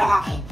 die.